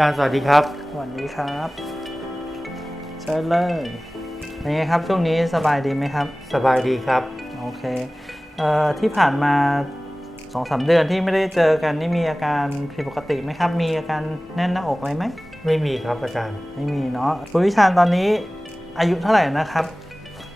จารย์สวัสดีครับสวัสดีครับเชิญเลยเป็นไงครับช่วงนี้สบายดีไหมครับ สบายดีครับโอเคเอ่อที่ผ่านมาสองสามเดือนที่ไม่ได้เจอกันนี่มีอาการผิดปกติไหมครับ มีอาการแน่นหน้าอกอะไรไหมไม่มีครับอาจารย์ไม่มีเนาะคุณวิชาญตอนนี้อายุเท่าไหร่นะครับ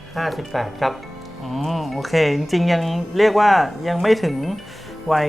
58 ครับ อืมโอเค จริงๆ ยังเรียกว่ายังไม่ถึงวัย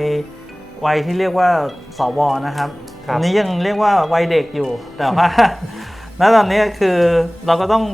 วัยที่เรียกว่าสวนะครับครับ อันนี้ยังเรียกว่าวัยเด็กอยู่ แต่ว่า ณตอนนี้คือเราก็ต้อง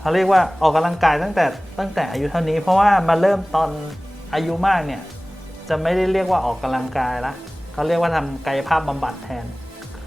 เขาเรียกว่าออกกำลังกายตั้งแต่ตั้งแต่อายุเท่านี้ เพราะว่ามาเริ่มตอนอายุมากเนี่ย จะไม่ได้เรียกว่าออกกำลังกายละเขาเรียกว่าทำกายภาพบำบัดแทน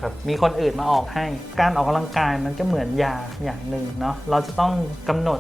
ครับ มีคนอื่นมาออกให้ การออกกำลังกายมันก็เหมือนยาอย่างหนึ่งเนาะ เราจะต้องกำหนด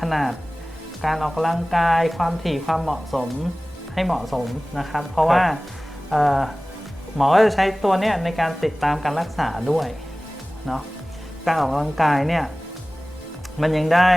ขนาด การออกกำลังกาย ความถี่ความเหมาะสม ให้เหมาะสมนะครับ เพราะว่าเอ่อหมอก็จะใช้ตัวเนี้ยในการติดตามการรักษาด้วยเนาะการออกกำลังกายเนี่ยมันยังได้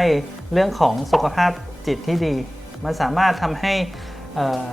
เรื่องของสุขภาพจิตที่ดี มันสามารถทำให้เอ่อ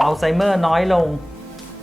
อัลไซเมอร์น้อยลง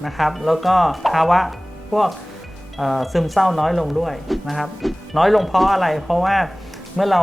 นะครับ แล้วก็ภาวะพวกเอ่อซึมเศร้าน้อยลงด้วยนะครับ น้อยลงเพราะอะไรเพราะว่าเมื่อเรา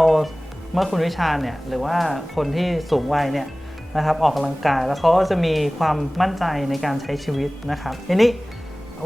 เมื่อคุณวิชาเนี่ยหรือว่าคนที่สูงวัยเนี่ย นะครับออกกำลังกายแล้วเขาก็จะมีความมั่นใจในการใช้ชีวิตนะครับทีนี้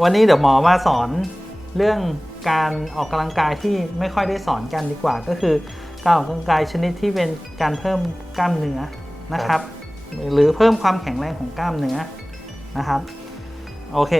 วันนี้เดี๋ยวหมอมาสอนเรื่องการออกกำลังกายที่ไม่ค่อยได้สอนกันดีกว่า ก็คือการออกกำลังกายชนิดที่เป็นการเพิ่มกล้ามเนื้อนะครับ หรือเพิ่มความแข็งแรงของกล้ามเนื้อนะครับโอเค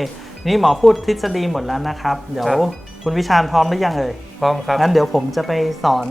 นี่หมอพูดทฤษฎีหมดแล้วนะครับ เดี๋ยวครับคุณวิชาญพร้อมหรือยังเอ่ยพร้อมครับงั้นเดี๋ยวผมจะไปสอน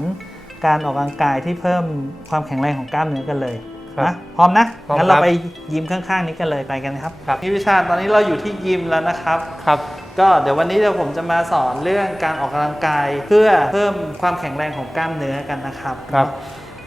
การออกกำลังกายที่เพิ่มความแข็งแรงของกล้ามเนื้อกันเลยครับ นะพร้อมนะพร้อมงั้นเราครับ ไปยิมข้างๆนี้กันเลยไปกันครับ ครับพี่วิชาญตอนนี้เราอยู่ที่ยิมแล้วนะครับ ครับ ก็เดี๋ยววันนี้เดี๋ยวผมจะมาสอนเรื่องการออกกำลังกาย เพื่อเพิ่มความแข็งแรงของกล้ามเนื้อกันนะครับครับ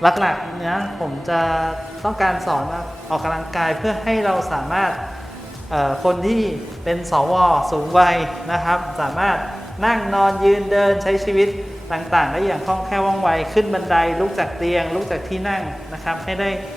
หลักๆเนี่ยผมจะต้องการสอนว่าออกกำลังกายเพื่อให้เราสามารถเอ่อคนที่เป็นสวสูงวัยนะครับ สามารถนั่งนอนยืนเดินใช้ชีวิตต่างๆ ได้อย่างคล่องแคล่วว่องไวขึ้นบันไดลุกจากเตียงลุกจากที่นั่งนะครับ ให้ได้เอ่อ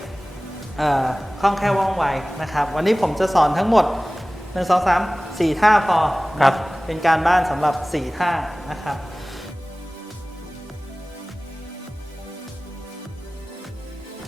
คล่องแคล่วว่องไวนะครับ วันนี้ผมจะสอนทั้งหมด 1 2 3 4 ท่าพอนะครับเป็นการบ้านสำหรับ 4 ท่านะครับ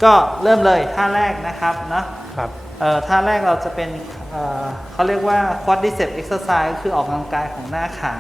ก็เริ่มเลยท่าแรกนะครับเนาะครับเอ่อท่าแรกเราจะเป็นเอ่อเขาเรียกว่า quadricep exercise ก็คือออกกำลังกายของหน้าขา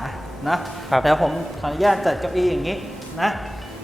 นะครับเดี๋ยวผมขออนุญาตจัดเก้าอี้อย่างนี้นะ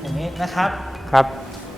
อย่างนี้นะครับครับ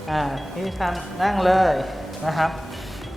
อ่าพี่ชันนั่งเลย นะครับ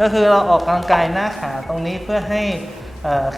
ก็คือเราออกกำลังกายหน้าขาตรงนี้เพื่อให้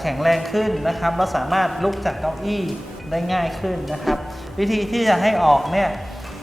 แข็งแรงขึ้นนะครับเราสามารถลุกจากเก้าอี้ได้ง่ายขึ้นนะครับ วิธีที่จะให้ออกเนี่ย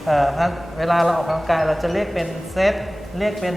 เเวลาเราออกกำลังกายเราจะเรียกเป็นเซตเรียกเป็น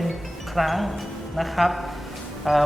ครั้งนะครับ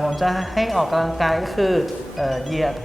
ผมจะให้ออกกำลังกายก็คือเออเหยียด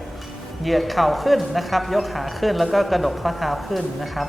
เหยียดเข่าขึ้นนะครับ ยกขาขึ้นแล้วก็กระดกข้อเท้าขึ้นนะครับ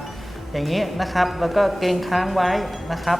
อย่างนี้นะครับแล้วก็เกรงค้างไว้นะครับ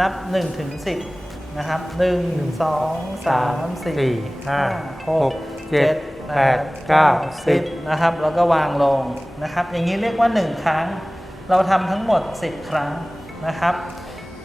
นับ1ถึง10 นะครับ1 2 3 4สี่ห้า5หก6เจ็ด7แปดเก้าสิบ10นะครับ แล้วก็วางลงนะครับ อย่างนี้เรียกว่า1ครั้ง เราทำทั้งหมด10ครั้งนะครับ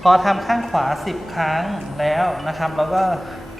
พอทำข้างขวา10ครั้งแล้วนะครับ แล้วก็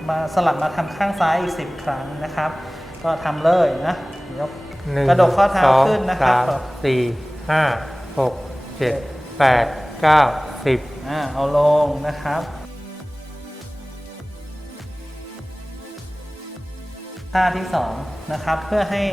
มาสลับมาทำข้างซ้ายอีก10ครั้งนะครับ ก็ทำเลยนะยกหนึ่งกระดกข้อเท้าสงขึ้นนะครับสามสี่ห้าหกเจ็ดแปดเก้าสิบอ่าเอาลงนะครับ ท่าที่2นะครับเพื่อให้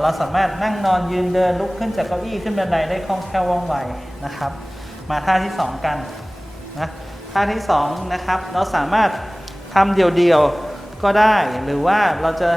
เราสามารถนั่งนอนยืนเดินลุกขึ้นจากเก้าอี้ขึ้นบันไดได้คล่องแคล่วว่องไวนะครับ มาท่าที่ 2 กันนะท่าที่2นะครับเราสามารถทำเดี่ยวๆก็ได้หรือว่าเราจะ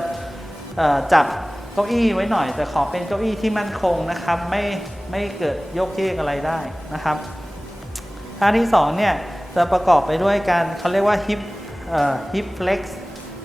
จับเก้าอี้ไว้หน่อย แต่ขอเป็นเก้าอี้ที่มั่นคงนะครับ ไม่ไม่เกิดโยกเยกอะไรได้นะครับท่าที่2เนี่ยจะประกอบไปด้วยการเขาเรียกว่า hip เอ่อ hip flex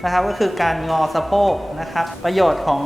นะครับก็คือการงอสะโพกนะครับ ประโยชน์ของ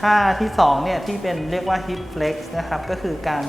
ท่าที่2เนี่ยที่เป็นเรียกว่า hip flex นะครับก็คือการ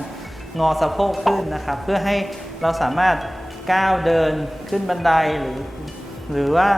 งอสะโพกขึ้นนะครับ เพื่อให้เราสามารถก้าวเดินขึ้นบันไดหรือ หรือว่า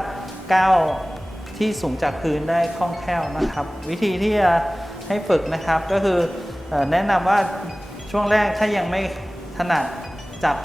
ก้าวที่สูงจากพื้นได้คล่องแคล่วนะครับ วิธีที่จะให้ฝึกนะครับก็คืออแนะนำว่าช่วงแรกถ้ายังไม่ถนัดจับ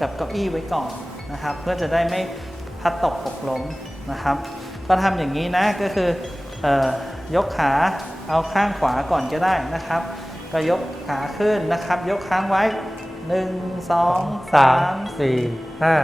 กับเก้าอี้ไว้ก่อนนะครับ เพื่อจะได้ไม่พัดตกหกล้มนะครับ ก็ทำอย่างนี้นะก็คืออยกขาเอาข้างขวาก่อนก็ได้นะครับ ก็ยกขาขึ้นนะครับ ยกค้างไว้ 1 2สาม3สี่ห้า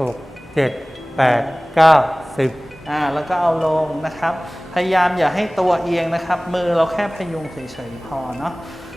หกเจ็ดแปดเก้าสิบอ่าแล้วก็เอาลงนะครับ พยายามอย่าให้ตัวเอียงนะครับ มือเราแค่พยุงเฉยๆพอเนาะ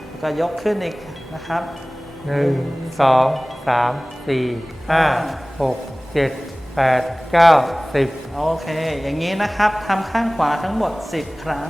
แล้วก็ยกขึ้นอีกนะครับหนึ่งสองสามสี่ห้าหกเจ็ดแปดเก้าสิบโอเค อย่างนี้นะครับทำข้างขวาทั้งหมด 10 ครั้ง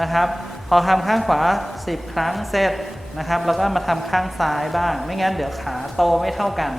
นะครับ พอทำข้างขวา 10 ครั้งเสร็จนะครับแล้วก็มาทำข้างซ้ายบ้าง ไม่งั้นเดี๋ยวขาโตไม่เท่ากัน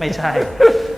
ไม่ใช่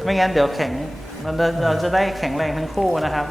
ไม่งั้นเดี๋ยวแข็งเราเราเราจะได้แข็งแรงทั้งคู่นะครับ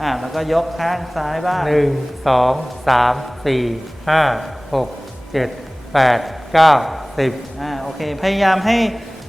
อ่าแล้วก็ยกข้างซ้ายบ้างหนึ่งสองสามสี่ห้าหกเจ็ดแปดเก้าสิบอ่าโอเค พยายามให้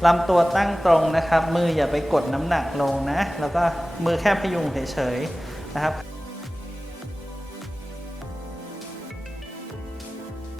ลำตัวตั้งตรงนะครับ มืออย่าไปกดน้ำหนักลงนะ แล้วก็มือแค่พยุงเฉยๆนะครับ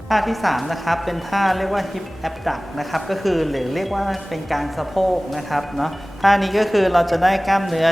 ท่าที่ 3 นะครับ เป็นท่าเรียกว่า hip abduct นะครับ ก็คือหรือเรียกว่าเป็นการสะโพกนะครับเนาะท่านี้ก็คือเราจะได้กล้ามเนื้อ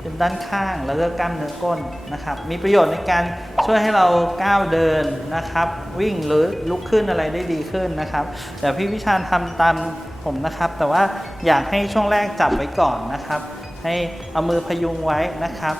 เป็นด้านข้างแล้วก็กล้ามเนื้อก้นนะครับ มีประโยชน์ในการช่วยให้เราก้าวเดินนะครับ วิ่งหรือลุกขึ้นอะไรได้ดีขึ้นนะครับเดี๋ยวพี่วิชาญทำตามผมนะครับ แต่ว่าอยากให้ช่วงแรกจับไว้ก่อนนะครับ ให้เอามือพยุงไว้นะครับ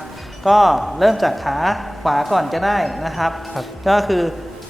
ก็เริ่มจากขาขวาก่อนก็ได้นะครับครับก็คือ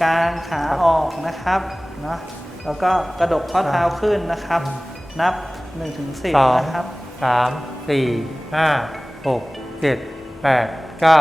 การขาออกนะครับเนาะแล้วก็กระดกข้อเท้าขึ้นนะครับ นับ1ถึงสอง10นะครับสามสี่ห้าห กเจ็ดแปดเก้า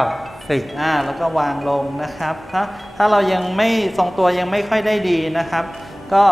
สิบอ่าแล้วก็วางลงนะครับ ถ้าถ้าเรายังไม่ทรงตัวยังไม่ค่อยได้ดีนะครับ ก็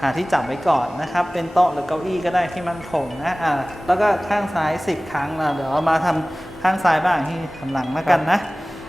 หาที่จับไว้ก่อนนะครับ เป็นโต๊ะหรือเก้าอี้ก็ได้ที่มั่นคงนะอ่าแล้วก็ข้างซ้าย 10 ครั้งนะเดี๋ยวเรามาทำข้างซ้ายบ้างที่ทำหลังแล้วกันนะ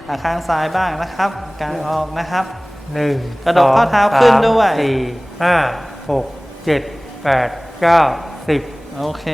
อ่าข้างซ้ายบ้างนะครับกางออกนะครับหนึ่งกระดกข้อเท้าขึ้นด้วยสามสี่ห้าหกเจ็ดแปดเก้าสิบโอเค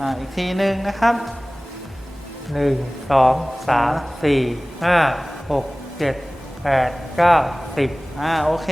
อ่าอีกทีหนึ่งนะครับ หนึ่งสองสามสี่ห้าหกเจ็ดแปดเก้าสิบอ่าโอเค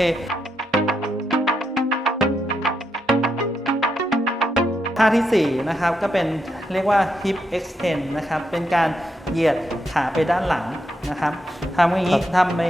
ท่าที่ 4 นะครับ ก็เป็นเรียกว่า hip extend นะครับ เป็นการเหยียดขาไปด้านหลังนะครับทำอย่างนี้ทำไป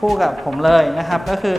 คู่กับผมเลยนะครับ ก็คือ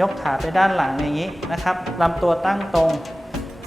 ยกขาไปด้านหลังอย่างนี้นะครับลำตัวตั้งตรง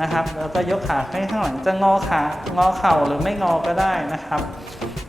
นะครับแล้วก็ยกขาให้ข้างหลังจะงอขางอเข่าหรือไม่งอก็ได้นะครับ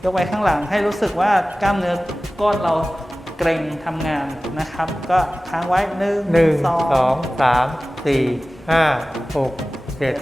ยกไว้ข้างหลังให้รู้สึกว่ากล้ามเนื้อก้นเราเกร็งทำงานนะครับ ก็ค้างไว้หนึ่งหนึ่งสองสองสามสี่ห้าหกเจ็ด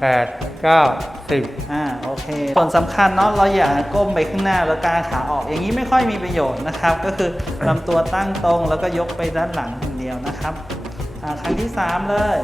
แปดเก้าสิบอ่าโอเคส่วนสำคัญเนาะเราอย่าก้มไปข้างหน้าแล้วกางขาออก อย่างนี้ไม่ค่อยมีประโยชน์นะครับ ก็คือลำตัวตั้งตรงแล้วก็ยกไปด้านหลังอย่างเดียวนะครับอ่าครั้งที่ 3 เลย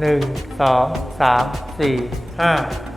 หนึ่งสองสามสี่ห้า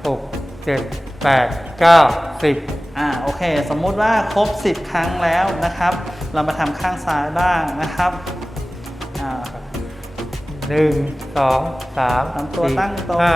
หกเจ็ดแปดเก้าสิบอ่าโอเค สมมุติว่าครบ 10 ครั้งแล้วนะครับ เรามาทำข้างซ้ายบ้างนะครับอ่าหนึ่งสองสามลำตัวสี่ตั้งตรง ห้า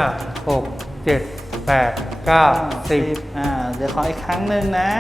หกเจ็ดแปดเก้าสิบอ่าเดี๋ยวขออีกครั้งหนึ่งนะ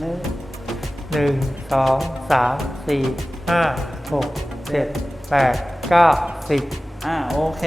หนึ่งหนึ่งสองสามสี่ห้าหกเจ็ดแปดเก้าสิบ อ่าโอเค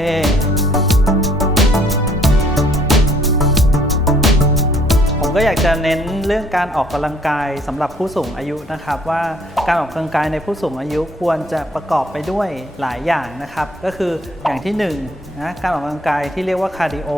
ผมก็อยากจะเน้นเรื่องการออกกำลังกายสำหรับผู้สูงอายุนะครับ ว่าการออกกำลังกายในผู้สูงอายุควรจะประกอบไปด้วยหลายอย่างนะครับ ก็คืออย่างที่หนึ่งนะการออกกำลังกายที่เรียกว่าคาร์ดิโอ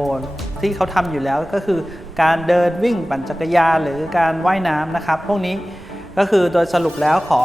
ที่เขาทำอยู่แล้วก็คือการเดินวิ่งปั่นจักรยานหรือการว่ายน้ำนะครับ พวกนี้ก็คือโดยสรุปแล้วขอ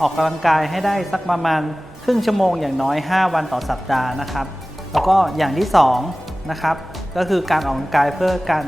ออกกำลังกายให้ได้สักประมาณ รึ่งชั่วโมงอย่างน้อย 5 วันต่อสัปดาห์นะครับ แล้วก็อย่างที่2นะครับก็คือการออกกำลังกายเพื่อการ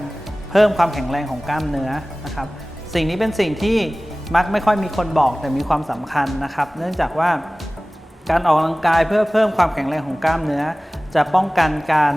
เพิ่มความแข็งแรงของกล้ามเนื้อนะครับ สิ่งนี้เป็นสิ่งที่มักไม่ค่อยมีคนบอกแต่มีความสำคัญนะครับ เนื่องจากว่าการออกกำลังกายเพื่อเพิ่มความแข็งแรงของกล้ามเนื้อ จะป้องกันการ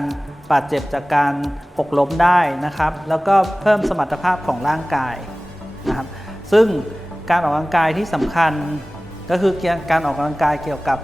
บาดเจ็บจากการหกล้มได้นะครับ แล้วก็เพิ่มสมรรถภาพของร่างกายนะครับซึ่งการออกกำลังกายที่สำคัญก็คือการออกกำลังกายเกี่ยวกับ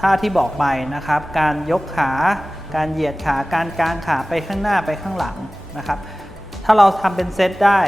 ท่าที่บอกไปนะครับ การยกขา การเหยียดขา การกางขาไปข้างหน้าไปข้างหลังนะครับ ถ้าเราทำเป็นเซตได้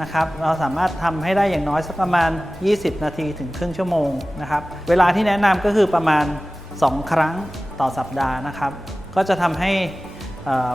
นะครับ เราสามารถทำให้ได้อย่างน้อยสักประมาณ 20 นาทีถึงครึ่งชั่วโมงนะครับ เวลาที่แนะนำก็คือประมาณ 2 ครั้งต่อสัปดาห์นะครับ ก็จะทำให้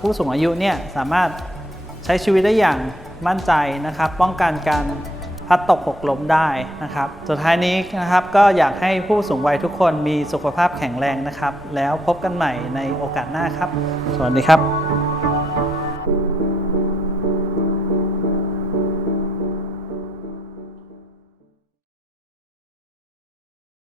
ผู้สูงอายุเนี่ยสามารถใช้ชีวิตได้อย่างมั่นใจนะครับ ป้องกันการ พัดตกหกล้มได้นะครับ สุดท้ายนี้นะครับก็อยากให้ผู้สูงวัยทุกคนมีสุขภาพแข็งแรงนะครับ แล้วพบกันใหม่ในโอกาสหน้าครับ สวัสดีครับ